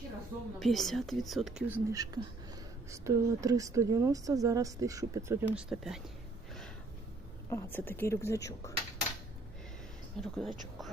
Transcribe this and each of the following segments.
Чи разом 50% знижка. Стоїла 390, зараз 1595. А, це такий рюкзачок. Рюкзачок.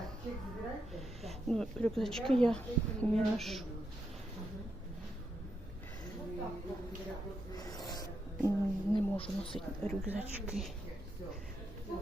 Ну, рюкзачки я не ношу. Не можу носити рюкзачки.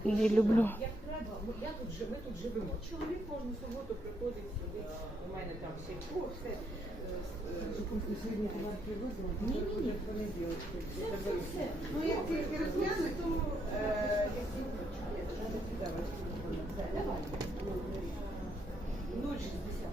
Не люблю. Треба, ми- я тут жи- ми тут живемо. Чоловік кожну суботу приходить сюди. У мене там сільпо, все. е, Сьогодні товар привозила, Ні, ні, ні. Все, все, все. Ну, як тільки розгляну, то е, якщо Давай. 067.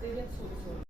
940.